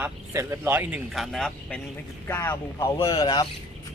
ครับ เสร็จเรียบร้อยอีกหนึ่งคันนะครับ เป็น9 Blue Power นะครับ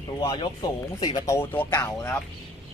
ตัวยกสูง 4 ประตูตัวเก่านะครับ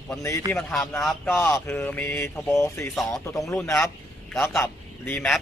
วันนี้ที่มาทำนะครับ ก็คือมีทโบ42 ตัวตรงรุ่นนะครับ แล้วกับรีแมป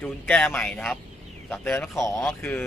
จูนแก้ใหม่นะครับ จากเดิมขอคือ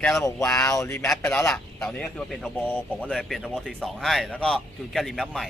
แก้ระบบวาล์วรีแมปไปแล้วล่ะ แต่วันนี้ก็คือมาเปลี่ยนทโบผมก็เลยเปลี่ยนทโบ42 ให้ แล้วก็จูนแก้รีแมปใหม่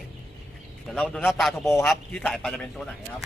เดี๋ยวเราดูหน้าตาทโบครับ ที่ใส่ไปจะเป็นตัวไหนครับ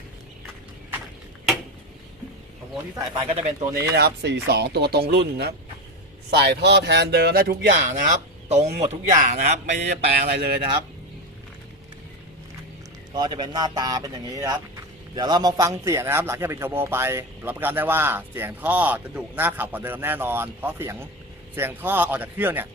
ทโบที่ใส่ไปก็จะเป็นตัวนี้นะครับ 42 ตัวตรงรุ่นนะครับใส่ท่อแทนเดิมได้ทุกอย่างนะครับ ตรงหมดทุกอย่างนะครับ ไม่ได้แปลงอะไรเลยนะครับ ก็จะเป็นหน้าตาเป็นอย่างนี้นะครับ เดี๋ยวเรามาฟังเสียงนะครับ หลังจากเป็นทโบไปรับประกันได้ว่าเสียงท่อจะดุหน้าขับกว่าเดิมแน่นอน เพราะเสียงเสียงท่อออกจากเครื่องเนี่ย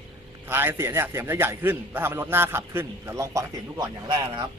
ท้ายเสียงเนี่ยเสียงจะใหญ่ขึ้น แล้วทำให้รถหน้าขับขึ้นเดี๋ยวลองฟังเสียงดูก่อนอย่างแรกนะครับ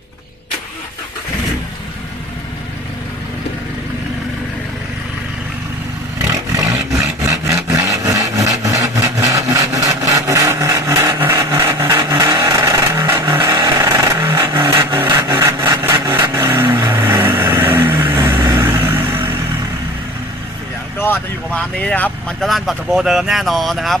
เสียงก็จะอยู่ ประมาณนี้นะครับ มันจะลั่นกว่าเทอร์โบเดิมแน่นอนนะครับ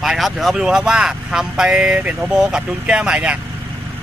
ไปครับ เดี๋ยวเราไปดูครับว่าทำไปเปลี่ยนเทอร์โบกับจูนแก้ใหม่เนี่ย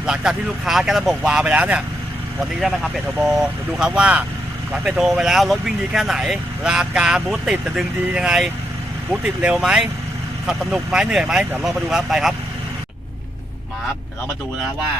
หลังจากที่ลูกค้าแก้ระบบวาล์วไปแล้วเนี่ย วันนี้ได้มาทำเปลี่ยนเทอร์โบเดี๋ยวดูครับว่าหลังเปลี่ยนเทอร์โบไปแล้วรถวิ่งดีแค่ไหน ราการบูตติดจะดึงดียังไง บูตติดเร็วไหมขับสนุกไหมเหนื่อยไหมเดี๋ยวเรามาดูครับไปครับ มาครับเดี๋ยวเรามาดูนะว่า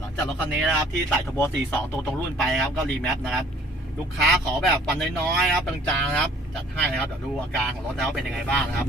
หลังจากรถคันนี้นะครับที่ใส่เทอร์โบ 42 ตัวตรงรุ่นไปนะครับก็รีแมปนะครับ ลูกค้าขอแบบปันน้อยๆครับจางๆนะครับ จัดให้นะครับเดี๋ยวดูอาการของรถแล้วเป็นยังไงบ้างนะครับ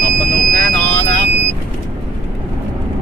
ขับสนุกแน่นอนครับ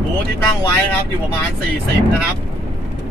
บูที่ตั้งไว้นะครับอยู่ประมาณ 40 นะครับ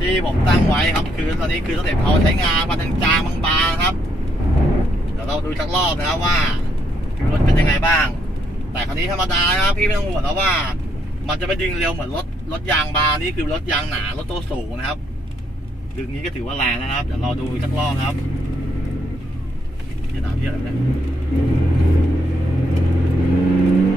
ที่ผมตั้งไว้ครับคือตอนนี้คือสเต็ปเขาใช้งานมาทางจางบางๆนะครับ เดี๋ยวเราดูสักรอบนะครับว่าคือรถเป็นยังไงบ้าง แต่คันนี้ธรรมดานะครับพี่ไม่ต้องห่วงแล้วว่า มันจะไม่ดึงเร็วเหมือนรถรถยางบางนี่คือรถยางหนารถตัวสูงนะครับ ดึงนี้ก็ถือว่าแรงแล้วนะครับ เดี๋ยวเราดูสักรอบนะครับจะหนาวที่อะไรเนี่ย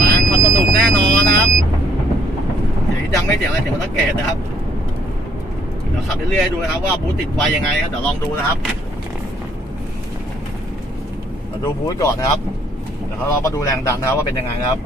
ร้านเขาสนุกแน่นอนนะครับ เสียงยัง ไม่เสียงอะไรเสียงมันต้องเกตนะครับเดี๋ยวขับเรื่อยๆดูนะครับ ว่าบูธติดไฟยังไงครับเดี๋ยวลองดูนะครับมาดูบูธก่อนนะครับเดี๋ยวเรามาดูแรงดันนะครับว่าเป็นยังไงนะครับ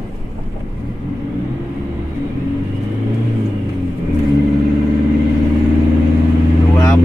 ดูครับ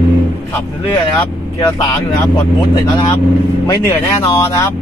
ขับเรื่อยๆนะครับเกียร์สามอยู่นะครับกดบูธติดแล้วนะครับ ไม่เหนื่อยแน่นอนนะครับ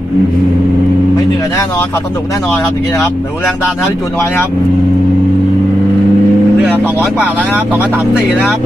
ไม่เหนื่อยแน่นอนขับสนุกแน่นอนครับอย่างนี้นะครับเดี๋ยวดูแรงดันนะครับที่จูนไว้นะครับ สองร้อยกว่าแล้วนะครับสองร้อยสามสี่นะครับ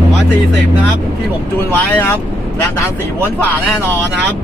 สองร้อยสี่สิบนะครับ ที่ผมจูนไว้นะครับแรงดันสี่โวลต์ฝ่าแน่นอนนะครับ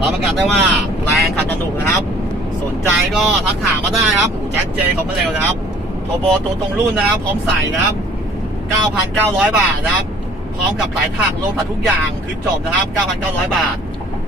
รับประกันได้ว่าแรงขับสนุกนะครับ สนใจก็ทักถามมาได้ครับหูแจ็คเจของมาเร็วนะครับโทโบตัวตรงรุ่นนะครับ พร้อมใส่นะครับ 9,900 บาทนะครับ พร้อมกับสายถักลงทุกอย่างคือจบนะครับ 9,900 บาท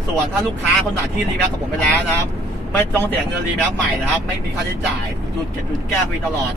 ส่วนถ้าลูกค้าคนไหนที่รีแมปกับผมไปแล้วนะครับ ไม่ต้องเสียเงินรีแมปใหม่นะครับ ไม่มีค่าใช้จ่ายจุดเก็บจุดแก้ฟรีตลอด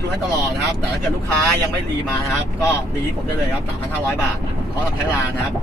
จุดให้ตลอดนะครับ แต่ถ้าเกิดลูกค้ายังไม่รีมานะครับ ก็รีผมได้เลยครับสามพันห้าร้อยบาทเขาทำใช้รานะครับ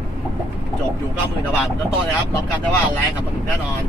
จบอยู่ก็หมื่นบาทต้นๆนะครับรับกันได้ว่าแรงกับมันแน่นอน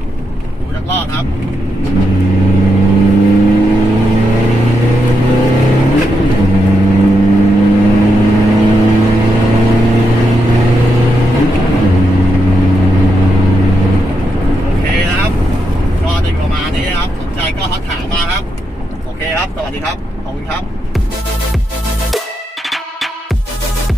ดูนักรอดครับ